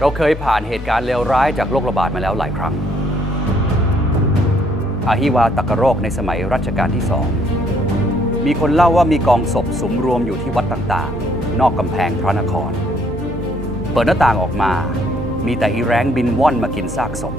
เราเคยผ่านเหตุการณ์เลวร้ายจากโรคระบาดมาแล้วหลายครั้ง อาฮิวาตกโรคในสมัยรัชกาลที่สอง มีคนเล่าว่ามีกองศพสมรวมอยู่ที่วัดต่างๆ นอกกำแพงพระนคร เปิดหน้าต่างออกมา มีแต่อีแรงบินว่อนมากินซากศพ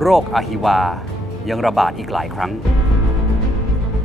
โรคอาฮิวายังระบาดอีกหลายครั้ง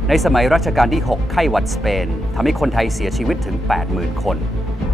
ในสมัยรัชกาลที่ 6 ไข้หวัดสเปนทำให้คนไทยเสียชีวิตถึง 80,000 คน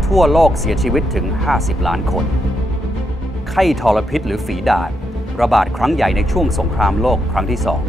ทั่วโลกเสียชีวิตถึง 50 ล้านคน ไข้ทรพิษหรือฝีดาษระบาดครั้งใหญ่ในช่วงสงครามโลกครั้งที่สอง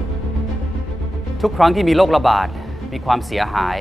ทุกครั้งที่มีโรคระบาด มีความเสียหาย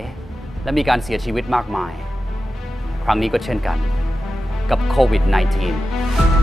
และมีการเสียชีวิตมากมาย ครั้งนี้ก็เช่นกัน กับโควิด -19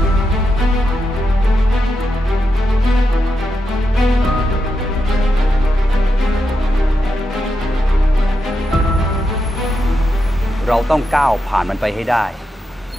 เราต้องก้าวผ่านมันไปให้ได้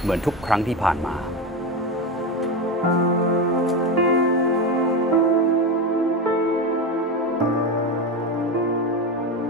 เหมือนทุกครั้งที่ผ่านมา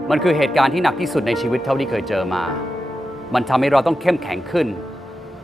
มันคือเหตุการณ์ที่หนักที่สุดในชีวิตเท่าที่เคยเจอมา มันทำให้เราต้องเข้มแข็งขึ้น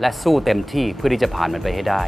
และสู้เต็มที่เพื่อที่จะผ่านมันไปให้ได้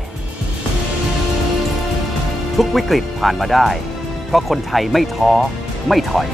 ทุกวิกฤตผ่านมาได้ เพราะคนไทยไม่ท้อ ไม่ถอย